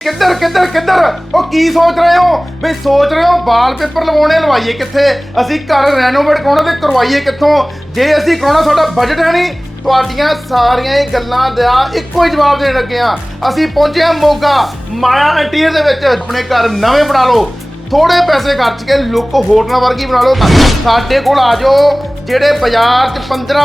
ਕਿੱਧਰ ਕਿੱਧਰ ਕਿੱਧਰ? ਉਹ ਕੀ ਸੋਚ ਰਹੇ ਹੋ? ਵੀ ਸੋਚ ਰਹੇ ਹੋ ਵਾਲਪੇਪਰ ਲਵਾਉਣੇ, ਲਵਾਈਏ ਕਿੱਥੇ? ਅਸੀਂ ਘਰ ਰੈਨੋਵੇਟ ਕਰਾਉਣਾ ਤੇ ਕਰਵਾਈਏ ਕਿੱਥੋਂ? ਜੇ ਅਸੀਂ ਕਰਾਉਣਾ, ਸਾਡਾ ਬਜਟ ਹੈ ਨਹੀਂ। ਤੁਹਾਡੀਆਂ ਸਾਰੀਆਂ ਹੀ ਗੱਲਾਂ ਦਾ ਇੱਕੋ ਹੀ ਜਵਾਬ ਦੇਣ ਲੱਗੇ ਆ। ਅਸੀਂ ਪਹੁੰਚੇ ਹਾਂ ਮੋਗਾ। ਮਾਇਆ ਇੰਟੀਰੀਅਰ ਦੇ ਵਿੱਚ। ਆਪਣੇ ਘਰ ਨਵੇਂ ਬਣਾ ਲਓ। ਥੋੜੇ ਪੈਸੇ ਖਰਚ ਕੇ ਲੁੱਕ ਹੋਟਲਾਂ ਵਰਗੀ ਬਣਾ ਲਓ ਸਾਡੇ ਕੋਲ ਆ ਜਾਓ। ਜਿਹੜੇ ਬਾਜ਼ਾਰ 'ਚ 15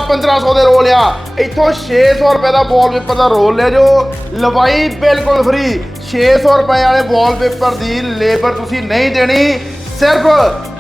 1500 ਦੇ ਰੋਲ ਆ, ਇੱਥੋਂ 600 ਰੁਪਏ ਦਾ ਵਾਲਪੇਪਰ ਦਾ ਰੋਲ ਲੈ ਜਾਓ। ਲਵਾਈ ਬਿਲਕੁਲ ਫ੍ਰੀ 600 ਰੁਪਏ ਵਾਲੇ ਵਾਲਪੇਪਰ ਦੀ ਲੇਬਰ ਤੁਸੀਂ ਨਹੀਂ ਦੇਣੀ, ਸਿਰਫ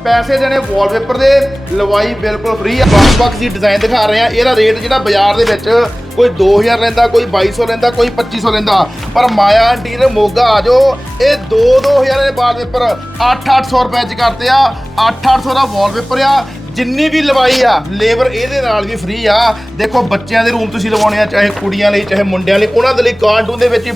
ਪੈਸੇ ਦੇਣੇ ਵਾਲਪੇਪਰ ਦੇ, ਲਵਾਈ ਬਿਲਕੁਲ ਫ੍ਰੀ ਆ। ਵੱਖ ਵੱਖ ਦੀ ਡਿਜ਼ਾਈਨ ਦਿਖਾ ਰਹੇ ਆ ਇਹਦਾ ਰੇਟ ਜਿਹੜਾ ਬਾਜ਼ਾਰ ਦੇ ਵਿੱਚ ਕੋਈ 2000 ਲੈਂਦਾ, ਕੋਈ 2200 ਲੈਂਦਾ, ਕੋਈ 2500 ਲੈਂਦਾ। ਪਰ ਮਾਇਆ ਇੰਟੀਰੀਅਰ ਮੋਗਾ ਆ ਜਾਓ, ਇਹ 2 2000 ਦੇ ਵਾਲਪੇਪਰ 8-800 ਰੁਪਏ ਚ ਕਰਤੇ ਆ 8-800 ਦਾ ਵਾਲਪੇਪਰ ਆ ਜਿੰਨੀ ਵੀ ਲਵਾਈ ਆ ਲੇਬਰ ਇਹਦੇ ਨਾਲ ਵੀ ਫ੍ਰੀ ਆ। ਦੇਖੋ ਬੱਚਿਆਂ ਦੇ ਰੂਮ ਤੁਸੀਂ ਲਵਾਉਣੇ ਆ ਚਾਹੇ ਕੁੜੀਆਂ ਲਈ ਚਾਹੇ ਮੁੰਡਿਆਂ ਲਈ ਉਹਨਾਂ ਦੇ ਲਈ ਕਾਰਟੂਨ ਦੇ ਵਿੱਚ ਵੀ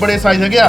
ਬੜੇ ਸਾਈਜ਼ ਹੈਗੇ ਆ।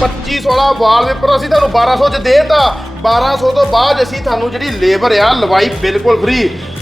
2500 ਵਾਲਾ ਵਾਲਪੇਪਰ ਅਸੀਂ ਤੁਹਾਨੂੰ 1200 ਚ ਦੇਤਾ। 1200 ਤੋਂ ਬਾਅਦ ਅਸੀਂ ਤੁਹਾਨੂੰ ਜਿਹੜੀ ਲੇਬਰ ਆ ਲਵਾਈ ਬਿਲਕੁਲ ਫ੍ਰੀ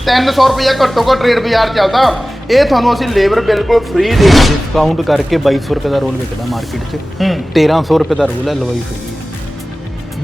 300 ਰੁਪਏ ਘੱਟੋ ਘੱਟ ਰੇਟ ਬਾਜ਼ਾਰ ਚੱਲਦਾ। ਇਹ ਤੁਹਾਨੂੰ ਅਸੀਂ ਲੇਬਰ ਬਿਲਕੁਲ ਫ੍ਰੀ ਦੇ ਡਿਸਕਾਊਂਟ ਕਰਕੇ 2200 ਰੁਪਏ ਦਾ ਰੋਲ ਵਿਕਦਾ ਮਾਰਕੀਟ 'ਚ। ਹੂੰ। 1300 ਰੁਪਏ ਦਾ ਰੋਲ ਹੈ ਲਵਾਈ ਫ੍ਰੀ ਹੈ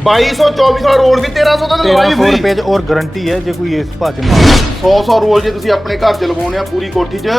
2200 2400 ਵਾਲਾ ਰੋਲ ਵੀ 1300 ਦਾ ਤੇ ਲਵਾਈ 1300 ਫ੍ਰੀ ਰੁਪਏ 'ਚ ਔਰ ਗਾਰੰਟੀ ਹੈ ਜੇ ਕੋਈ ਇਸ ਭਾਅ 'ਚ ਮਾਲ 100 100 ਰੋਲ ਜੇ ਤੁਸੀਂ ਆਪਣੇ ਘਰ ਚ ਲਵਾਉਣੇ ਆ ਪੂਰੀ ਕੋਠੀ 'ਚ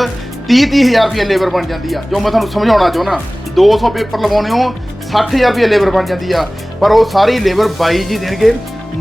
30 30000 ਰੁਪਏ ਲੇਬਰ ਬਣ ਜਾਂਦੀ ਆ। ਜੋ ਮੈਂ ਤੁਹਾਨੂੰ ਸਮਝਾਉਣਾ ਚਾਹੁੰਦਾ 200 ਪੇਪਰ ਲਵਾਉਣੇ ਹੋ 60000 ਰੁਪਏ ਲੇਬਰ ਬਣ ਜਾਂਦੀ ਆ। ਪਰ ਉਹ ਸਾਰੀ ਲੇਬਰ ਬਾਈ ਜੀ ਦੇਣਗੇ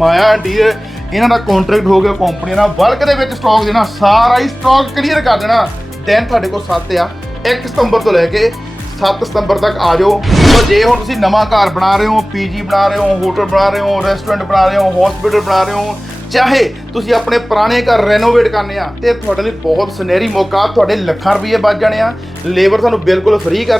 ਮਾਇਆ ਡੀਰ ਇਹਨਾਂ ਦਾ ਕੰਟਰੈਕਟ ਹੋ ਗਿਆ ਕੰਪਨੀ ਨਾਲ ਬਲਕ ਦੇ ਵਿੱਚ ਸਟਾਕ ਦੇਣਾ ਸਾਰਾ ਹੀ ਸਟਾਕ ਕਲੀਅਰ ਕਰ ਦੇਣਾ। ਦਿਨ ਤੁਹਾਡੇ ਕੋਲ 7 ਆ। 1 ਸਤੰਬਰ ਤੋਂ ਲੈ ਕੇ 7 ਸਤੰਬਰ ਤੱਕ ਆ ਜਾਓ। ਤਾਂ ਜੇ ਹੁਣ ਤੁਸੀਂ ਨਵਾਂ ਘਰ ਬਣਾ ਰਹੇ ਹੋ, ਪੀਜੀ ਬਣਾ ਰਹੇ ਹੋ, ਹੋਟਲ ਬਣਾ ਰਹੇ ਹੋ ਰੈਸਟੋਰੈਂਟ ਬਣਾ ਰਹੇ ਹੋ ਹਸਪੀਟਲ ਬਣਾ ਰਹੇ ਹੋ, ਚਾਹੇ ਤੁਸੀਂ ਆਪਣੇ ਪੁਰਾਣੇ ਘਰ ਰੈਨੋਵੇਟ ਕਰਨੇ ਆ, ਤੇ ਤੁਹਾਡੇ ਲਈ ਬਹੁਤ ਸੁਨਹਿਰੀ ਮੌਕਾ, ਤੁਹਾਡੇ ਲੱਖਾਂ ਰੁਪਏ ਬਚ ਜਾਣੇ ਆ। ਲੇਬਰ ਤੁਹਾਨੂੰ ਬਿਲਕੁਲ ਫ੍ਰੀ ਕਰ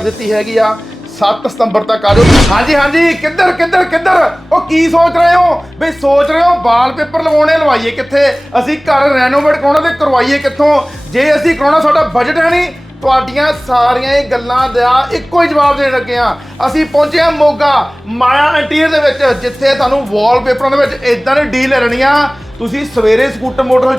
ਦਿੱਤੀ ਹੈਗੀ ਆ। 7 ਸਤੰਬਰ ਤੱਕ ਆ ਜਾਓ। ਹਾਂਜੀ ਹਾਂਜੀ, ਕਿੱਧਰ ਕਿੱਧਰ ਕਿੱਧਰ? ਉਹ ਕੀ ਸੋਚ ਰਹੇ ਹੋ? ਬਈ ਸੋਚ ਰਹੇ ਹੋ ਵਾਲਪੇਪਰ ਲਵਾਉਣੇ, ਲਵਾਈਏ ਕਿੱਥੇ? ਅਸੀਂ ਘਰ ਰੈਨੋਵੇਟ ਕਰਾਉਣਾ ਤੇ ਕਰਵਾਈਏ ਕਿੱਥੋਂ? ਜੇ ਅਸੀਂ ਕਰਾਉਣਾ, ਸਾਡਾ ਬਜਟ ਹੈ ਨਹੀਂ ਤੁਹਾਡੀਆਂ ਸਾਰੀਆਂ ਹੀ ਗੱਲਾਂ ਦਾ ਇੱਕੋ ਹੀ ਜਵਾਬ ਦੇਣ ਲੱਗੇ ਆ ਅਸੀਂ ਪਹੁੰਚੇ ਹਾਂ ਮੋਗਾ ਮਾਇਆ ਇੰਟੀਰੀਅਰ ਦੇ ਵਿੱਚ ਜਿੱਥੇ ਤੁਹਾਨੂੰ ਵਾਲਪੇਪਰਾਂ ਦੇ ਵਿੱਚ ਇਦਾਂ ਦੀ ਡੀਲ ਲੈਣੀ ਆ। ਤੁਸੀਂ ਸਵੇਰੇ ਸਕੂਟਰ ਮੋਟਰ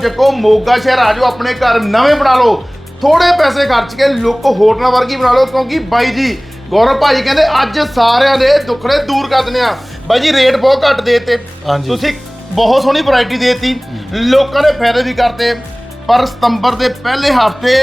ਚੱਕੋ ਮੋਗਾ ਸ਼ਹਿਰ ਆ ਜਾਓ ਆਪਣੇ ਘਰ ਨਵੇਂ ਬਣਾ ਲਓ। ਥੋੜੇ ਪੈਸੇ ਖਰਚ ਕੇ ਲੁੱਕ ਹੋਟਲਾਂ ਵਰਗੀ ਬਣਾ ਲਓ ਕਿਉਂਕਿ ਬਾਈ ਜੀ ਗੌਰਵ ਭਾਈ ਕਹਿੰਦੇ ਅੱਜ ਸਾਰਿਆਂ ਦੇ ਦੁੱਖੜੇ ਦੂਰ ਕਰ ਦਿੰਦੇ ਆ ਬਾਈ ਜੀ ਰੇਟ ਬਹੁਤ ਘੱਟ ਦੇਤੇ। ਹਾਂਜੀ। ਤੁਸੀਂ ਬਹੁਤ ਸੋਹਣੀ ਵੈਰਾਈਟੀ ਦੇਤੀ। ਲੋਕਾਂ ਨੇ ਫਾਇਦੇ ਵੀ ਕਰਤੇ। ਪਰ ਸਤੰਬਰ ਦੇ ਪਹਿਲੇ ਹਫ਼ਤੇ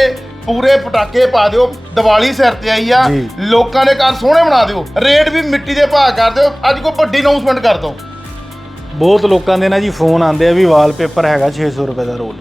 ਪੂਰੇ ਪਟਾਕੇ ਪਾ ਦਿਓ ਦੀਵਾਲੀ ਸਿਰ ਤੇ ਆਈ ਆ ਜੀ। ਲੋਕਾਂ ਦੇ ਘਰ ਸੋਹਣੇ ਬਣਾ ਦਿਓ ਰੇਟ ਵੀ ਮਿੱਟੀ ਦੇ ਭਾਅ ਕਰ ਦਿਓ ਅੱਜ ਕੋਈ ਵੱਡੀ ਅਨਾਉਂਸਮੈਂਟ ਕਰ ਦਿਓ। ਬਹੁਤ ਲੋਕਾਂ ਦੇ ਨਾ ਜੀ ਫੋਨ ਆਉਂਦੇ ਆ ਵੀ ਵਾਲਪੇਪਰ ਹੈਗਾ 600 ਰੁਪਏ ਦਾ ਰੋਲ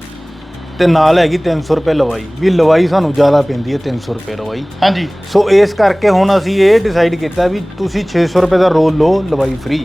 ਤੇ ਨਾਲ ਹੈਗੀ 300 ਰੁਪਏ ਲਵਾਈ ਵੀ ਲਵਾਈ ਸਾਨੂੰ ਜ਼ਿਆਦਾ ਪੈਂਦੀ ਹੈ 300 ਰੁਪਏ ਲਵਾਈ। ਹਾਂਜੀ। ਸੋ ਇਸ ਕਰਕੇ ਹੁਣ ਅਸੀਂ ਇਹ ਡਿਸਾਈਡ ਕੀਤਾ ਵੀ ਤੁਸੀਂ 600 ਰੁਪਏ ਦਾ ਰੋਲ ਲਓ ਲਵਾਈ ਫ੍ਰੀ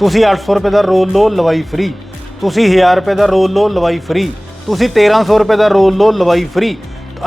ਤੁਸੀਂ 800 ਰੁਪਏ ਦਾ ਰੋਲ ਲਓ ਲਵਾਈ ਫ੍ਰੀ ਤੁਸੀਂ 1000 ਰੁਪਏ ਦਾ ਰੋਲ ਲਓ ਲਵਾਈ ਫ੍ਰੀ ਤੁਸੀਂ 1300 ਰੁਪਏ ਦਾ ਰੋਲ ਲਓ ਲਵਾਈ ਫ੍ਰੀ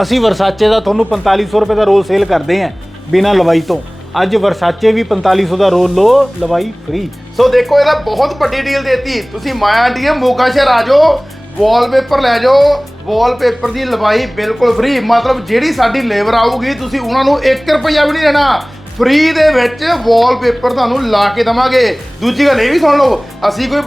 ਅਸੀਂ ਵਰਸਾਚੇ ਦਾ ਤੁਹਾਨੂੰ 4500 ਰੁਪਏ ਦਾ ਰੋਲ ਸੇਲ ਕਰਦੇ ਆਂ ਬਿਨਾਂ ਲਵਾਈ ਤੋਂ। ਅੱਜ ਵਰਸਾਚੇ ਵੀ 4500 ਦਾ ਰੋਲ ਲਓ, ਲਵਾਈ ਫ੍ਰੀ ਸੋ ਦੇਖੋ, ਇਹਦਾ ਬਹੁਤ ਵੱਡੀ ਡੀਲ ਦੇਤੀ। ਤੁਸੀਂ ਮਾਇਆ ਡੀ ਮੋਗਾ ਸ਼ਹਿਰ ਆ ਜਾਓ ਵਾਲਪੇਪਰ ਲੈ ਜਾਓ ਵਾਲਪੇਪਰ ਦੀ ਲਵਾਈ ਬਿਲਕੁਲ ਫ੍ਰੀ ਮਤਲਬ ਜਿਹੜੀ ਸਾਡੀ ਲੇਬਰ ਆਊਗੀ, ਤੁਸੀਂ ਉਹਨਾਂ ਨੂੰ 1 ਰੁਪਈਆ ਵੀ ਨਹੀਂ ਦੇਣਾ। ਫ੍ਰੀ ਦੇ ਵਿੱਚ ਵਾਲਪੇਪਰ ਤੁਹਾਨੂੰ ਲਾ ਕੇ ਦਵਾਂਗੇ। ਦੂਜੀ ਗੱਲ ਇਹ ਵੀ ਸੁਣ ਲਓ, ਅਸੀਂ ਕੋਈ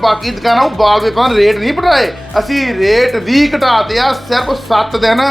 ਬਾਕੀ ਦੁਕਾਨਾਂ ਨੂੰ ਵਾਲਪੇਪਰਾਂ ਦੇ ਰੇਟ ਨਹੀਂ ਘਟਾਏ ਅਸੀਂ ਰੇਟ ਵੀ ਘਟਾਤੇ ਆ ਸਿਰਫ 7 ਦਿਨ।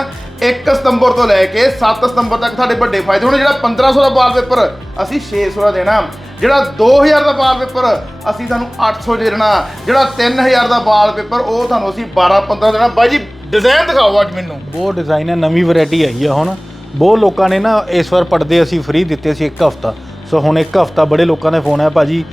1 ਸਤੰਬਰ ਤੋਂ ਲੈ ਕੇ 7 ਸਤੰਬਰ ਤੱਕ ਤੁਹਾਡੇ ਵੱਡੇ ਫਾਇਦੇ ਹੋਣੇ। ਜਿਹੜਾ 1500 ਦਾ ਵਾਲਪੇਪਰ ਅਸੀਂ 600 ਦਾ ਦੇਣਾ। ਜਿਹੜਾ 2000 ਦਾ ਵਾਲਪੇਪਰ ਅਸੀਂ ਤੁਹਾਨੂੰ 800 ਦੇ ਦੇਣਾ। ਜਿਹੜਾ 3000 ਦਾ ਵਾਲਪੇਪਰ ਉਹ ਤੁਹਾਨੂੰ ਅਸੀਂ 12 15 ਦੇਣਾ। ਬਾਈ ਜੀ ਡਿਜ਼ਾਈਨ ਦਿਖਾਓ ਅੱਜ ਮੈਨੂੰ। ਬਹੁਤ ਡਿਜ਼ਾਈਨ ਹੈ ਨਵੀਂ ਵੈਰਾਈਟੀ ਆਈ ਆ ਹੁਣ। ਬਹੁਤ ਲੋਕਾਂ ਨੇ ਨਾ ਇਸ ਵਾਰ ਪਰਦੇ ਅਸੀਂ ਫ੍ਰੀ ਦਿੱਤੇ ਸੀ ਇੱਕ ਹਫਤਾ। ਸੋ ਹੁਣ ਇੱਕ ਹਫਤਾ ਬੜੇ ਲੋਕਾਂ ਦੇ ਫੋਨ ਆਇਆ ਭਾਜੀ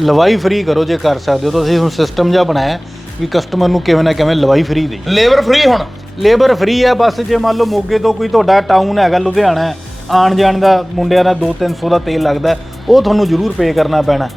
ਲਵਾਈ ਫ੍ਰੀ ਕਰੋ ਜੇ ਕਰ ਸਕਦੇ ਹੋ। ਤਾਂ ਅਸੀਂ ਹੁਣ ਸਿਸਟਮ ਜਿਹਾ ਬਣਾਇਆ ਵੀ ਕਸਟਮਰ ਨੂੰ ਕਿਵੇਂ ਨਾ ਕਿਵੇਂ ਲਵਾਈ ਫ੍ਰੀ ਦੇਈ ਲੇਬਰ ਫ੍ਰੀ ਹੁਣ। ਲੇਬਰ ਫ੍ਰੀ ਹੈ ਬਸ ਜੇ ਮੰਨ ਲਓ ਮੋਗੇ ਤੋਂ ਕੋਈ ਤੁਹਾਡਾ ਟਾਊਨ ਹੈਗਾ ਲੁਧਿਆਣਾ ਹੈ, ਆਉਣ ਜਾਣ ਦਾ ਮੁੰਡਿਆਂ ਦਾ 2-300 ਦਾ ਤੇਲ ਲੱਗਦਾ ਉਹ ਤੁਹਾਨੂੰ ਜ਼ਰੂਰ ਪੇ ਕਰਨਾ ਪੈਣਾ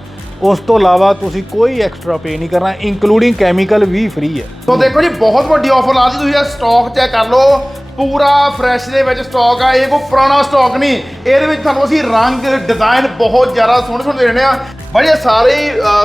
ਉਸ ਤੋਂ ਇਲਾਵਾ ਤੁਸੀਂ ਕੋਈ ਐਕਸਟਰਾ ਪੇ ਨਹੀਂ ਕਰਨਾ ਇਨਕਲੂਡਿੰਗ ਕੈਮੀਕਲ ਵੀ ਫ੍ਰੀ ਹੈ। ਸੋ ਦੇਖੋ ਜੀ ਬਹੁਤ ਵੱਡੀ ਆਫਰ ਲਾ ਜੀ ਤੁਸੀਂ ਇਹ ਸਟਾਕ ਚੈੱਕ ਕਰ ਲਓ। ਪੂਰਾ ਫਰੈਸ਼ ਦੇ ਵਿੱਚ ਸਟਾਕ ਆ ਇਹ ਕੋਈ ਪੁਰਾਣਾ ਸਟਾਕ ਨਹੀਂ। ਇਹਦੇ ਵਿੱਚ ਤੁਹਾਨੂੰ ਅਸੀਂ ਰੰਗ ਡਿਜ਼ਾਈਨ ਬਹੁਤ ਜ਼ਿਆਦਾ ਸੋਹਣੇ ਸੋਹਣੇ ਦੇਣੇ ਆ ਬੜੇ ਸਾਰੇ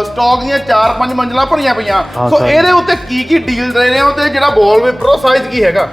ਸਟਾਕ ਦੀਆਂ 4-5 ਮੰਜ਼ਲਾਂ ਭਰੀਆਂ ਪਈਆਂ। ਹਾਂ ਸੋ। ਇਹਦੇ ਉੱਤੇ ਕੀ ਕੀ ਡੀਲ ਰਹੇ ਆ ਤੇ ਜਿਹੜਾ ਵਾਲਪੇਪਰ ਉਹ ਸਾਈਜ਼ ਕੀ ਹੈਗਾ?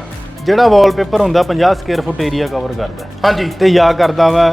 ਜਿਹੜਾ ਵਾਲਪੇਪਰ ਹੁੰਦਾ 50 ਸਕੁਅਰ ਫੁੱਟ ਏਰੀਆ ਕਵਰ ਕਰਦਾ। ਹੈ ਹਾਂਜੀ। ਤੇ ਜਾਂ ਕਰਦਾ ਵਾ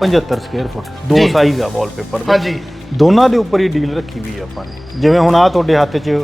75 ਸਕੁਅਰ ਫੁੱਟ ਦੋ ਜੀ। ਸਾਈਜ਼ ਆ ਵਾਲਪੇਪਰ ਦੇ। ਹਾਂਜੀ। ਦੋਨਾਂ ਦੇ ਉੱਪਰ ਹੀ ਡੀਲ ਰੱਖੀ ਵੀ ਆਪਾਂ ਨੇ। ਜਿਵੇਂ ਹੁਣ ਆ ਤੁਹਾਡੇ ਹੱਥ 'ਚ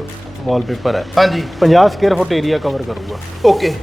ਵਾਲਪੇਪਰ ਹੈ ਹਾਂਜੀ। 50 ਸਕੁਅਰ ਫੁੱਟ ਏਰੀਆ ਕਵਰ ਕਰੂਗਾ। ਓਕੇ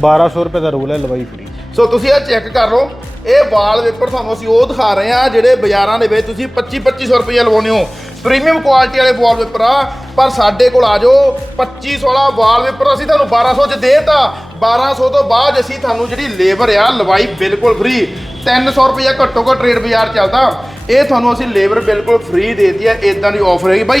1200 ਰੁਪਏ ਦਾ ਰੋਲ ਹੈ ਲਵਾਈ ਫ੍ਰੀ। ਸੋ ਤੁਸੀਂ ਇਹ ਚੈੱਕ ਕਰ ਲਓ, ਇਹ ਵਾਲ ਵਾਲਪੇਪਰ ਤੁਹਾਨੂੰ ਅਸੀਂ ਉਹ ਦਿਖਾ ਰਹੇ ਆ ਜਿਹੜੇ ਬਾਜ਼ਾਰਾਂ ਦੇ ਵਿੱਚ ਤੁਸੀਂ 25 2500 ਰੁਪਏ ਲਵਾਉਂਦੇ ਹੋ। ਪ੍ਰੀਮੀਅਮ ਕੁਆਲਿਟੀ ਵਾਲੇ ਵਾਲ ਵਾਲਪੇਪਰ ਆ, ਪਰ ਸਾਡੇ ਕੋਲ ਆ ਜਾਓ 2500 ਵਾਲਾ ਵਾਲ ਵਾਲਪੇਪਰ ਅਸੀਂ ਤੁਹਾਨੂੰ 1200 ਚ ਦੇਤਾ। 1200 ਤੋਂ ਬਾਅਦ ਅਸੀਂ ਤੁਹਾਨੂੰ ਜਿਹੜੀ ਲੇਬਰ ਆ, ਲਵਾਈ ਬਿਲਕੁਲ ਫ੍ਰੀ 300 ਰੁਪਏ ਘੱਟੋ ਘੱਟ ਰੇਟ ਬਾਜ਼ਾਰ ਚੱਲਦਾ। ਇਹ ਤੁਹਾਨੂੰ ਅਸੀਂ ਲੇਬਰ ਬਿਲਕੁਲ ਫ੍ਰੀ ਦੇਤੀ ਹੈ ਇਦਾਂ ਦੀ ਆਫਰ ਹੈਗੀ। ਬਾਈ,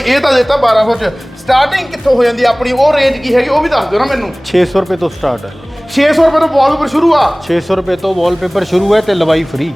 ਇਹ ਤਾਂ ਦਿੱਤਾ 1200 ਚ। ਸਟਾਰਟਿੰਗ ਕਿੱਥੋਂ ਹੋ ਜਾਂਦੀ ਆਪਣੀ? ਉਹ ਰੇਂਜ ਕੀ ਹੈਗੀ? ਉਹ ਵੀ ਦੱਸ ਦਿਓ ਨਾ ਮੈਨੂੰ। 600 ਰੁਪਏ ਤੋਂ ਸਟਾਰਟ ਹੈ 600 ਰੁਪਏ ਤੋਂ ਵਾਲਪੇਪਰ ਸ਼ੁਰੂ ਆ। 600 ਰੁਪਏ ਤੋਂ ਵਾਲਪੇਪਰ ਸ਼ੁਰੂ ਹੈ ਤੇ ਲਵਾਈ ਫ੍ਰੀ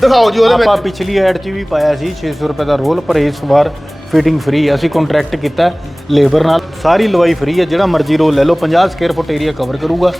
ਦਿਖਾਓ ਜੀ ਉਹਦੇ ਆਪਾਂ ਵਿੱਚ ਪਿਛਲੀ ਐਡ 'ਚ ਵੀ ਪਾਇਆ ਸੀ 600 ਰੁਪਏ ਦਾ ਰੋਲ ਪਰ ਇਸ ਵਾਰ ਫਿਟਿੰਗ ਫ੍ਰੀ ਅਸੀਂ ਕੰਟਰੈਕਟ ਕੀਤਾ ਲੇਬਰ ਨਾਲ। ਸਾਰੀ ਲਵਾਈ ਫ੍ਰੀ ਹੈ ਜਿਹੜਾ ਮਰਜ਼ੀ ਰੋਲ ਲੈ ਲਓ 50 ਸਕੁਅਰ ਫੁੱਟ ਏਰੀਆ ਕਵਰ ਕਰੂਗਾ।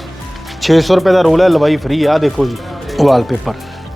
600 ਰੁਪਏ ਦਾ ਰੋਲ ਹੈ ਲਵਾਈ ਫ੍ਰੀ ਆ ਦੇਖੋ ਜੀ ਵਾਲਪੇਪਰ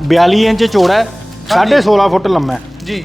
42 ਇੰਚ ਚੌੜਾ ਹੈ 16.5 ਫੁੱਟ ਲੰਮਾ ਹੈ। ਜੀ।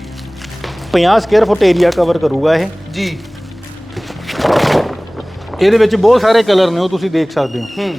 50 ਸਕੁਅਰ ਫੁੱਟ ਏਰੀਆ ਕਵਰ ਕਰੂਗਾ ਇਹ। ਜੀ। ਇਹਦੇ ਵਿੱਚ ਬਹੁਤ ਸਾਰੇ ਕਲਰ ਨੇ ਉਹ ਤੁਸੀਂ ਦੇਖ ਸਕਦੇ ਹੋ। ਹੂੰ।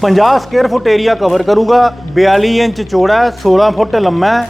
50 ਸਕੁਅਰ ਫੁੱਟ ਏਰੀਆ ਕਵਰ ਕਰੂਗਾ 42 ਇੰਚ ਚੌੜਾ ਹੈ 16 ਫੁੱਟ ਲੰਮਾ ਹੈ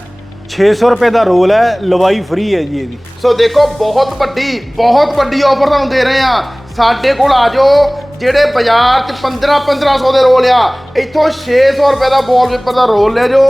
600 ਰੁਪਏ ਦਾ ਰੋਲ ਹੈ, ਲਵਾਈ ਫ੍ਰੀ ਹੈ ਜੀ ਇਹਦੀ। ਸੋ ਦੇਖੋ, ਬਹੁਤ ਵੱਡੀ ਬਹੁਤ ਵੱਡੀ ਆਫਰ ਤੁਹਾਨੂੰ ਦੇ ਰਹੇ ਆ ਸਾਡੇ ਕੋਲ ਆ ਜਾਓ, ਜਿਹੜੇ ਬਾਜ਼ਾਰ 'ਚ 15 1500 ਦੇ ਰੋਲ ਆ, ਇੱਥੋਂ 600 ਰੁਪਏ ਦਾ ਵਾਲਪੇਪਰ ਦਾ ਰੋਲ ਲੈ ਜਾਓ।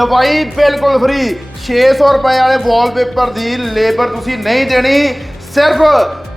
ਲਵਾਈ ਬਿਲਕੁਲ ਫ੍ਰੀ 600 ਰੁਪਏ ਵਾਲੇ ਵਾਲਪੇਪਰ ਦੀ ਲੇਬਰ ਤੁਸੀਂ ਨਹੀਂ ਦੇਣੀ। ਸਿਰਫ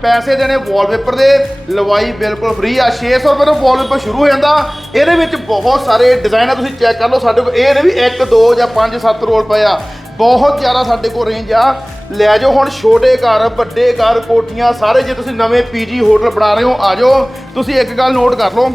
ਪੈਸੇ ਦੇਣੇ ਵਾਲਪੇਪਰ ਦੇ, ਲਵਾਈ ਬਿਲਕੁਲ ਫ੍ਰੀ ਆ। 600 ਰੁਪਏ ਤੋਂ ਵਾਲਪੇਪਰ ਸ਼ੁਰੂ ਹੋ ਜਾਂਦਾ। ਇਹਦੇ ਵਿੱਚ ਬਹੁਤ ਸਾਰੇ ਡਿਜ਼ਾਈਨ ਆ, ਤੁਸੀਂ ਚੈੱਕ ਕਰ ਲਓ ਸਾਡੇ ਕੋਲ। ਇਹ ਨਹੀਂ ਵੀ 1 2 ਜਾਂ 5 7 ਰੋਲ ਪਏ ਆ। ਬਹੁਤ ਜ਼ਿਆਦਾ ਸਾਡੇ ਕੋਲ ਰੇਂਜ ਆ। ਲੈ ਜਾਓ ਹੁਣ ਛੋਟੇ ਘਰ, ਵੱਡੇ ਘਰ, ਕੋਠੀਆਂ, ਸਾਰੇ ਜੇ ਤੁਸੀਂ ਨਵੇਂ ਪੀਜੀ ਹੋਟਲ ਬਣਾ ਰਹੇ ਹੋ, ਆ ਜਾਓ। ਤੁਸੀਂ ਇੱਕ ਗੱਲ ਨੋਟ ਕਰ ਲਓ।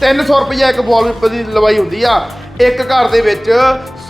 300 ਰੁਪਏ ਇੱਕ ਵਾਲਪੇਪਰ ਦੀ ਲਵਾਈ ਹੁੰਦੀ ਆ। ਇੱਕ ਘਰ ਦੇ ਵਿੱਚ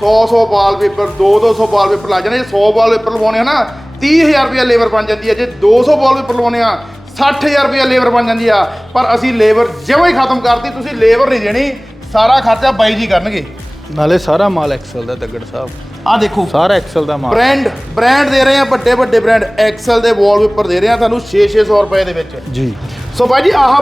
100 100 ਵਾਲਪੇਪਰ 2 200 ਵਾਲਪੇਪਰ ਲੱਗ ਜਾਣੇ। ਜੇ 100 ਵਾਲਪੇਪਰ ਲਵਾਉਣੇ ਆ ਨਾ 30000 ਰੁਪਏ ਲੇਬਰ ਬਣ ਜਾਂਦੀ ਹੈ। ਜੇ 200 ਵਾਲਪੇਪਰ ਲਵਾਉਣੇ ਆ 60000 ਰੁਪਏ ਲੇਬਰ ਬਣ ਜਾਂਦੀ ਆ। ਪਰ ਅਸੀਂ ਲੇਬਰ ਜਿਵੇਂ ਹੀ ਖਤਮ ਕਰਤੀ ਤੁਸੀਂ ਲੇਬਰ ਨਹੀਂ ਦੇਣੀ। ਸਾਰਾ ਖਰਚਾ ਬਾਈ ਜੀ ਕਰਨਗੇ। ਨਾਲੇ ਸਾਰਾ ਮਾਲ ਐਕਸਲ ਦਾ ਤੱਗੜ ਸਾਹਿਬ। ਆ ਦੇਖੋ। ਸਾਰਾ ਐਕਸਲ ਦਾ ਮਾਲ। ਬ੍ਰਾਂਡ ਬ੍ਰਾਂਡ ਦੇ ਰਹੇ ਆ ਵੱਡੇ ਵੱਡੇ ਬ੍ਰਾਂਡ। ਐਕਸਲ ਦੇ ਵਾਲਪੇਪਰ ਦੇ ਰਹੇ ਆ ਤੁਹਾਨੂੰ 6-600 ਰੁਪਏ ਦੇ ਵਿੱਚ। ਜੀ। ਸੋ ਬਾਈ ਜੀ ਆਹ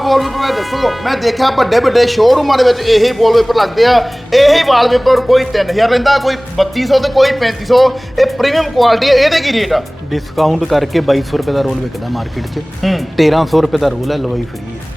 ਵਾਲਪੇਪਰ ਮੈਂ ਦੱਸੋ। ਮੈਂ ਦੇਖਿਆ ਵੱਡੇ ਵੱਡੇ ਸ਼ੋਰੂਮਾਂ ਦੇ ਵਿੱਚ ਇਹੀ ਵਾਲਪੇਪਰ ਲੱਗਦੇ ਆ। ਇਹੀ ਵਾਲਪੇਪਰ ਕੋਈ 3000 ਲੈਂਦਾ ਕੋਈ 3200 ਤੇ ਕੋਈ 3500 ਇਹ ਪ੍ਰੀਮੀਅਮ ਕੁਆਲਿਟੀ ਹੈ ਇਹਦੇ ਕੀ ਰੇਟ ਆ? ਡਿਸਕਾਊਂਟ ਕਰਕੇ 2200 ਰੁਪਏ ਦਾ ਰੋਲ ਵਿਕਦਾ ਮਾਰਕੀਟ 'ਚ। ਹੂੰ। 1300 ਰੁਪਏ ਦਾ ਰੋਲ ਹੈ ਲਵਾਈ ਫ੍ਰੀ ਹੈ।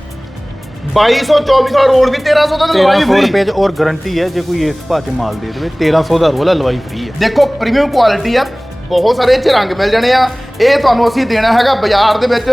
2200 2400 ਰੋਡ ਵੀ 1300 ਦਾ ਤੇ ਲਵਾਈ 1300 ਫ੍ਰੀ ਰੁਪਏ 'ਚ ਔਰ ਗਾਰੰਟੀ ਹੈ ਜੇ ਕੋਈ ਇਸ ਭਾਅ 'ਚ ਮਾਲ ਦੇ ਦੇਵੇ 1300 ਦਾ ਰੋਲ ਹੈ ਲਵਾਈ ਫ੍ਰੀ ਹੈ। ਦੇਖੋ ਪ੍ਰੀਮੀਅਮ ਕੁਆਲਿਟੀ ਆ ਬਹੁਤ ਸਾਰੇ ਇਹ ਚ ਰੰਗ ਮਿਲ ਜਾਣੇ ਆ। ਇਹ ਤੁਹਾਨੂੰ ਅਸੀਂ ਦੇਣਾ ਹੈਗਾ ਬਾਜ਼ਾਰ ਦੇ ਵਿੱਚ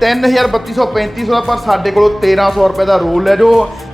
3200 3500 ਦਾ ਪਰ ਸਾਡੇ ਕੋਲੋਂ 1300 ਰੁਪਏ ਦਾ ਰੋਲ ਲੈ ਜੋ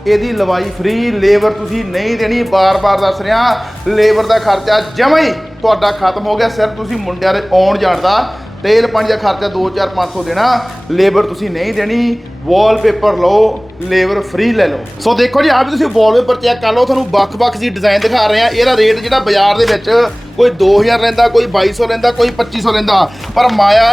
ਇਹਦੀ ਲਵਾਈ ਫ੍ਰੀ, ਲੇਬਰ ਤੁਸੀਂ ਨਹੀਂ ਦੇਣੀ, ਬਾਰ-ਬਾਰ ਦੱਸ ਰਿਹਾ। ਲੇਬਰ ਦਾ ਖਰਚਾ ਜਮਾਂ ਹੀ ਤੁਹਾਡਾ ਖਤਮ ਹੋ ਗਿਆ। ਸਿਰਫ ਤੁਸੀਂ ਮੁੰਡਿਆਂ ਦੇ ਆਉਣ ਜਾਣ ਦਾ ਤੇਲ ਪਾਣੀ ਦਾ ਖਰਚਾ 2-4 500 ਦੇਣਾ ਲੇਬਰ ਤੁਸੀਂ ਨਹੀਂ ਦੇਣੀ ਵਾਲਪੇਪਰ ਲਓ ਲੇਬਰ ਫ੍ਰੀ ਲੈ ਲਓ। ਸੋ ਦੇਖੋ ਜੀ, ਆਹ ਵੀ ਤੁਸੀਂ ਵਾਲਪੇਪਰ ਚੈੱਕ ਕਰ ਲਓ, ਤੁਹਾਨੂੰ ਵੱਖ-ਵੱਖ ਜੀ ਡਿਜ਼ਾਈਨ ਦਿਖਾ ਰਹੇ ਆ। ਇਹਦਾ ਰੇਟ ਜਿਹੜਾ ਬਾਜ਼ਾਰ ਦੇ ਵਿੱਚ ਕੋਈ 2000 ਲੈਂਦਾ, ਕੋਈ 2200 ਲੈਂਦਾ, ਕੋਈ 2500 ਲੈਂਦਾ। ਪਰ ਮਾਇਆ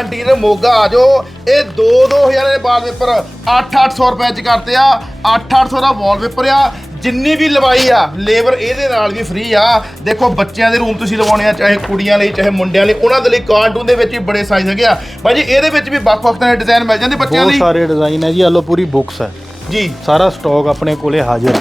ਇੰਟੀਰੀਅਰ ਮੋਗਾ ਆ ਜਾਓ, ਇਹ 2-2000 ਦੇ ਵਾਲਪੇਪਰ 8-800 ਰੁਪਏ ਚ ਕਰਦੇ ਆ 8-800 ਦਾ ਵਾਲਪੇਪਰ ਆ ਜਿੰਨੀ ਵੀ ਲਵਾਈ ਆ ਲੇਬਰ ਇਹਦੇ ਨਾਲ ਵੀ ਫ੍ਰੀ ਆ। ਦੇਖੋ ਬੱਚਿਆਂ ਦੇ ਰੂਮ ਤੁਸੀਂ ਲਵਾਉਣੇ ਆ ਚਾਹੇ ਕੁੜੀਆਂ ਲਈ ਚਾਹੇ ਮੁੰਡਿਆਂ ਲਈ ਉਹਨਾਂ ਦੇ ਲਈ ਕਾਰਟੂਨ ਦੇ ਵਿੱਚ ਵੀ ਬੜੇ ਸਾਈਜ਼ ਹੈਗੇ ਆ। ਭਾਈ ਜੀ ਇਹਦੇ ਵਿੱਚ ਵੀ ਵੱਖ-ਵੱਖ ਤਰ੍ਹਾਂ ਦੇ ਡਿਜ਼ਾਈਨ ਮਿਲ ਜਾਂਦੇ ਬੱਚਿਆਂ ਬਹੁਤ ਲਈ? ਸਾਰੇ ਡਿਜ਼ਾਈਨ ਹੈ ਜੀ ਆਹ ਲਓ ਪੂਰੀ ਬੁੱਕਸ ਹੈ। ਜੀ। ਸਾਰਾ ਸਟਾਕ ਆਪਣੇ ਕੋਲੇ ਹਾਜ਼ਰ ਹੈ।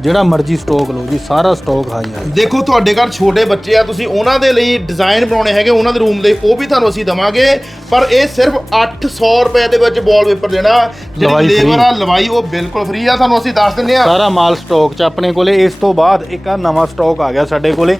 ਜਿਹੜਾ ਮਰਜ਼ੀ ਸਟਾਕ ਲਓ ਜੀ ਸਾਰਾ ਸਟਾਕ ਹਾਜ਼ਰ ਹੈ ਦੇਖੋ ਤੁਹਾਡੇ ਘਰ ਛੋਟੇ ਬੱਚੇ ਆ ਤੁਸੀਂ ਉਹਨਾਂ ਦੇ ਲਈ ਡਿਜ਼ਾਈਨ ਬਣਾਉਣੇ ਹੈਗੇ ਉਹਨਾਂ ਦੇ ਰੂਮ ਦੇ ਉਹ ਵੀ ਤੁਹਾਨੂੰ ਅਸੀਂ ਦਵਾਂਗੇ। ਪਰ ਇਹ ਸਿਰਫ 800 ਰੁਪਏ ਦੇ ਵਿੱਚ ਵਾਲਪੇਪਰ ਦੇਣਾ। ਜਿਹੜੀ ਲਵਾਈ free। ਲੇਬਰ ਆ ਲਵਾਈ ਉਹ ਬਿਲਕੁਲ ਫ੍ਰੀ ਆ ਤੁਹਾਨੂੰ ਅਸੀਂ ਦੱਸ ਦਿੰਨੇ ਆ। ਸਾਰਾ ਮਾਲ ਸਟਾਕ 'ਚ ਆਪਣੇ ਕੋਲੇ ਇਸ ਤੋਂ ਬਾਅਦ ਇੱਕ ਆ ਨਵਾਂ ਸਟਾਕ ਆ ਗਿਆ ਸਾਡੇ ਕੋਲੇ।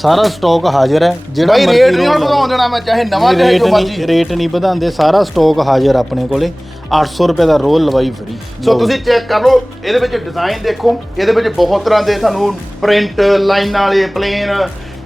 ਸਾਰਾ ਸਟਾਕ ਹਾਜ਼ਰ ਹੈ ਜਿਹੜਾ ਭਾਈ ਮਰਜ਼ੀ ਰੇਟ ਨਹੀਂ ਹੁਣ ਲਓ। ਵਧਾਉਣ ਦੇਣਾ ਮੈਂ ਚਾਹੇ ਨਵਾਂ ਚਾਹੇ ਰੇਟ ਜੋ ਨਹੀਂ ਮਰਜ਼ੀ। ਰੇਟ ਨਹੀਂ ਵਧਾਉਂਦੇ ਸਾਰਾ ਸਟਾਕ ਹਾਜ਼ਰ ਆਪਣੇ ਕੋਲੇ। 800 ਰੁਪਏ ਦਾ ਰੋਲ ਲਵਾਈ ਫ੍ਰੀ। ਸੋ ਤੁਸੀਂ ਚੈੱਕ ਕਰ ਲਓ ਇਹਦੇ ਵਿੱਚ ਡਿਜ਼ਾਈਨ ਦੇਖੋ ਇਹਦੇ ਵਿੱਚ ਬਹੁਤ ਤਰ੍ਹਾਂ ਦੇ ਤੁਹਾਨੂੰ ਪ੍ਰਿੰਟ ਲਾਈਨਾਂ ਵਾਲੇ ਪਲੇਨ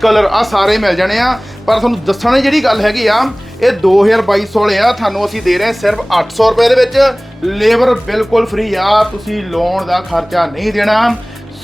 ਕਲਰ ਆ ਸਾਰੇ ਮਿਲ ਜਾਣੇ ਆ। ਪਰ ਤੁਹਾਨੂੰ ਦੱਸਣ ਦੀ ਜਿਹੜੀ ਗੱਲ ਹੈਗੀ ਆ ਇਹ 2200 ਵਾਲੇ ਆ ਤੁਹਾਨੂੰ ਅਸੀਂ ਦੇ ਰਹੇ ਸਿਰਫ 800 ਰੁਪਏ ਦੇ ਵਿੱਚ। ਲੇਬਰ ਬਿਲਕੁਲ ਫ੍ਰੀ ਆ ਤੁਸੀਂ ਲੋਨ ਦਾ ਖਰਚਾ ਨਹੀਂ ਦੇਣਾ।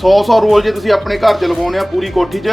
100-100 ਰੋਲ ਜੇ ਤੁਸੀਂ ਆਪਣੇ ਘਰ ਚ ਲਗਾਉਣੇ ਆ ਪੂਰੀ ਕੋਠੀ 'ਚ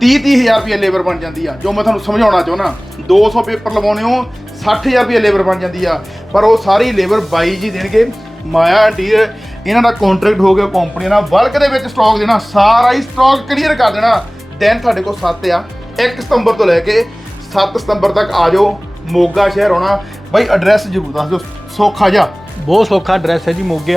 30-30000 ਰੁਪਏ ਲੇਬਰ ਬਣ ਜਾਂਦੀ ਆ, ਜੋ ਮੈਂ ਤੁਹਾਨੂੰ ਸਮਝਾਉਣਾ ਚਾਹੁੰਦਾ। 200 ਪੇਪਰ ਲਵਾਉਣੇ ਹੋ 60000 ਰੁਪਏ ਲੇਬਰ ਬਣ ਜਾਂਦੀ ਆ। ਪਰ ਉਹ ਸਾਰੀ ਲੇਬਰ ਬਾਈ ਜੀ ਦੇਣਗੇ, ਮਾਇਆ ਡੀਰ ਇਹਨਾਂ ਦਾ ਕੰਟਰੈਕਟ ਹੋ ਗਿਆ ਕੰਪਨੀ ਨਾਲ ਬਲਕ ਦੇ ਵਿੱਚ ਸਟਾਕ ਦੇਣਾ, ਸਾਰਾ ਹੀ ਸਟਾਕ ਕਲੀਅਰ ਕਰ ਦੇਣਾ। ਦੈਨ ਤੁਹਾਡੇ ਕੋਲ 7 ਆ। 1 ਸਤੰਬਰ ਤੋਂ ਲੈ ਕੇ 7 ਸਤੰਬਰ ਤੱਕ ਆ ਜਾਓ। ਮੋਗਾ ਸ਼ਹਿਰ ਆਉਣਾ। ਬਾਈ ਐਡਰੈਸ ਜ਼ਰੂਰ ਦੱਸ ਦਿਓ। ਸੌਖਾ ਜਿਹਾ। ਬਹੁਤ ਸੌਖਾ ਐਡਰੈਸ ਹੈ ਜੀ, ਮੋਗੇ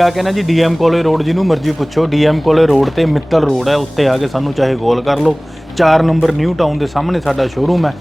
ਆ ਕੇ ਨਾ ਜੀ ਡੀਐਮ ਕੋਲੇ ਰੋਡ ਜਿਹਨੂੰ ਮਰਜ਼ੀ ਪੁੱਛੋ। ਡੀਐਮ ਕੋਲੇ ਰੋਡ ਤੇ ਮਿੱਤਲ ਰੋਡ ਹੈ, ਉੱਤੇ ਆ ਕੇ ਸਾਨੂੰ ਚਾਹੇ ਗੋਲ ਕਰ ਲਓ। 4 ਨੰਬਰ ਨਿਊ ਟਾਊਨ ਦੇ ਸਾਹਮਣੇ ਸਾਡਾ ਸ਼ੋਰੂਮ ਹੈ।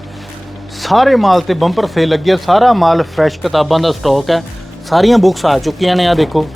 ਸਾਰੇ ਮਾਲ ਤੇ ਬੰਪਰ ਸੇਲ ਲੱਗੀ ਹੈ, ਸਾਰਾ ਮਾਲ ਫਰੈਸ਼ ਕਿਤਾਬਾਂ ਦਾ ਸਟਾਕ ਹੈ। ਸਾਰੀਆਂ ਬੁੱਕਸ ਆ ਚੁੱਕੀਆਂ ਨੇ ਆ ਦੇਖੋ।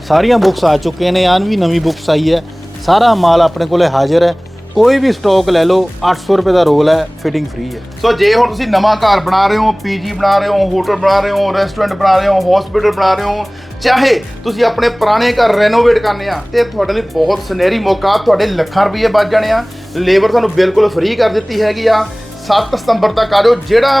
ਸਾਰੀਆਂ ਬੁੱਕਸ ਆ ਚੁੱਕੀਆਂ ਨੇ ਆਨ ਵੀ ਨਵੀਂ ਬੁੱਕਸ ਆਈ ਹੈ। ਸਾਰਾ ਮਾਲ ਆਪਣੇ ਕੋਲੇ ਹਾਜ਼ਰ ਹੈ। ਕੋਈ ਵੀ ਸਟਾਕ ਲੈ ਲਓ 800 ਰੁਪਏ ਦਾ ਰੋਲ ਹੈ ਫਿਟਿੰਗ ਫ੍ਰੀ ਹੈ। ਸੋ ਜੇ ਹੁਣ ਤੁਸੀਂ ਨਵਾਂ ਘਰ ਬਣਾ ਰਹੇ ਹੋ, ਪੀਜੀ ਬਣਾ ਰਹੇ ਹੋ ਹੋਟਲ ਬਣਾ ਰਹੇ ਹੋ ਰੈਸਟੋਰੈਂਟ ਬਣਾ ਰਹੇ ਹੋ ਹਸਪੀਟਲ ਬਣਾ ਰਹੇ ਹੋ, ਚਾਹੇ ਤੁਸੀਂ ਆਪਣੇ ਪੁਰਾਣੇ ਘਰ ਰੈਨੋਵੇਟ ਕਰਨੇ ਆ, ਤੇ ਤੁਹਾਡੇ ਲਈ ਬਹੁਤ ਸੁਨਹਿਰੀ ਮੌਕਾ, ਤੁਹਾਡੇ ਲੱਖਾਂ ਰੁਪਏ ਬਚ ਜਾਣੇ ਆ। ਲੇਬਰ ਤੁਹਾਨੂੰ ਬਿਲਕੁਲ ਫ੍ਰੀ ਕਰ ਦਿੱਤੀ ਹੈਗੀ ਆ। 7 ਸਤੰਬਰ ਤੱਕ ਆ ਜਾਓ, ਜਿਹੜਾ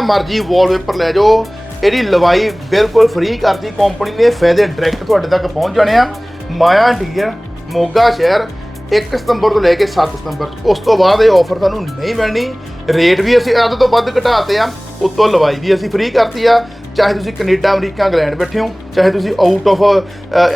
ਮਰਜ਼ੀ ਵਾਲਪੇਪਰ ਲੈ ਜਾਓ, ਇਹਦੀ ਲਵਾਈ ਬਿਲਕੁਲ ਫ੍ਰੀ ਕਰਤੀ ਕੰਪਨੀ ਨੇ, ਫਾਇਦੇ ਡਾਇਰੈਕਟ ਤੁਹਾਡੇ ਤੱਕ ਪਹੁੰਚ ਜਾਣੇ ਆ। ਮਾਇਆ ਡੀਅਰ ਮੋਗਾ ਸ਼ਹਿਰ 1 ਸਤੰਬਰ ਤੋਂ ਲੈ ਕੇ 7 ਸਤੰਬਰ ਉਸ ਤੋਂ ਬਾਅਦ ਇਹ ਆਫਰ ਤੁਹਾਨੂੰ ਨਹੀਂ ਮਿਲਣੀ। ਰੇਟ ਵੀ ਅਸੀਂ ਅੱਧ ਤੋਂ ਵੱਧ ਘਟਾਤੇ ਆ। ਉੱਤੋਂ ਲਵਾਈ ਵੀ ਅਸੀਂ ਫ੍ਰੀ ਕਰਤੀ ਆ। ਚਾਹੇ ਤੁਸੀਂ ਕੈਨੇਡਾ, ਅਮਰੀਕਾ, ਇੰਗਲੈਂਡ ਬੈਠੇ ਹੋ, ਚਾਹੇ ਤੁਸੀਂ ਆਊਟ ਆਫ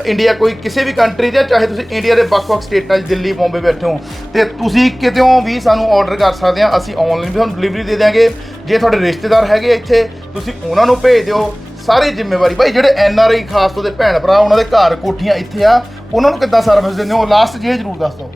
ਇੰਡੀਆ ਕੋਈ ਕਿਸੇ ਵੀ ਕੰਟਰੀ ਦੇ ਚਾਹੇ ਤੁਸੀਂ ਇੰਡੀਆ ਦੇ ਵੱਖ-ਵੱਖ ਸਟੇਟਾਂ 'ਚ, ਦਿੱਲੀ ਬੰਬੇ ਬੈਠੇ ਹੋ। ਤੇ ਤੁਸੀਂ ਕਿਤੇੋਂ ਵੀ ਸਾਨੂੰ ਆਰਡਰ ਕਰ ਸਕਦੇ ਆ। ਅਸੀਂ ਆਨਲਾਈਨ ਵੀ ਤੁਹਾਨੂੰ ਡਿਲੀਵਰੀ ਦੇ ਦਿਆਂਗੇ। ਜੇ ਤੁਹਾਡੇ ਰਿਸ਼ਤੇਦਾਰ ਹੈਗੇ ਇੱਥੇ, ਤੁਸੀਂ ਉਹਨਾਂ ਨੂੰ ਭੇਜ ਦਿਓ। ਸਾਰੀ ਜ਼ਿੰਮੇਵਾਰੀ। ਭਾਈ, ਜਿਹੜੇ ਐਨ ਆਰ ਆਈ ਖਾਸ ਤੌਰ ਤੇ ਭੈਣ ਭਰਾ ਉਹਨਾਂ ਦੇ ਘਰ ਕੋਠੀਆਂ ਇੱਥੇ ਆ। ਉਹਨਾਂ ਨੂੰ ਕਿੱਦਾਂ ਸਰਵਿਸ ਦਿੰਦੇ ਹੋ? ਲਾਸਟ ਜੇ ਜਰੂਰ ਦੱਸ ਦਿਓ।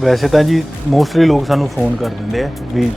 ਵੈਸੇ ਤਾਂ ਜੀ ਮੋਸਟਲੀ ਲੋਕ ਸਾਨੂੰ ਫੋਨ ਕਰ ਦਿੰਦੇ ਆ ਵੀ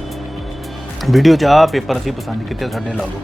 ਵੀਡੀਓ 'ਚ ਆਹ ਪੇਪਰ ਅਸੀਂ ਪਸੰਦ ਕੀਤੇ ਸਾਡੇ ਲਾ ਲਓ।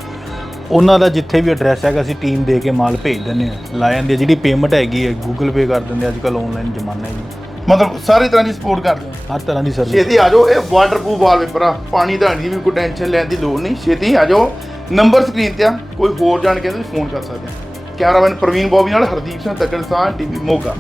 ਉਹਨਾਂ ਦਾ ਜਿੱਥੇ ਵੀ ਐਡਰੈਸ ਹੈਗਾ ਅਸੀਂ ਟੀਮ ਦੇ ਕੇ ਮਾਲ ਭੇਜ ਦਿੰਦੇ ਆ। ਲਾ ਜਾਂਦੇ ਆ। ਜਿਹੜੀ ਪੇਮੈਂਟ ਹੈਗੀ ਹੈ ਗੂਗਲ ਪੇ ਕਰ ਦਿੰਦੇ ਅੱਜ ਕੱਲ ਆਨਲਾਈਨ ਜ਼ਮਾਨਾ ਹੈ ਜੀ। ਮਤਲਬ ਸਾਰੀ ਤਰ੍ਹਾਂ ਦੀ ਸਪੋਰਟ ਕਰਦੇ ਹੋ ਹਰ ਤਰ੍ਹਾਂ ਦੀ ਸਰਵਿਸ ਛੇਤੀ ਆ ਜਾਓ ਇਹ ਵਾਟਰਪ੍ਰੂਫ ਵਾਲਪੇਪਰ ਆ। ਪਾਣੀ ਦੀ ਵੀ ਕੋਈ ਟੈਨਸ਼ਨ ਲੈਣ ਦੀ ਲੋੜ ਨਹੀਂ। ਛੇਤੀ ਆ ਜਾਓ। ਨੰਬਰ ਸਕਰੀਨ ਤੇ ਆ। ਕੋਈ ਹੋਰ ਜਾਣ ਕੇ ਤੁਸੀਂ ਫੋਨ ਕਰ ਸਕਦੇ ਆ। ਕੈਮਰਾਮੈਨ ਪ੍ਰਵੀਨ ਬੋਬੀ ਨਾਲ ਹਰਦੀਪ ਸਿੰਘ ਤੱਕੜਸਾਨ ਟੀਵੀ ਮੋਗਾ।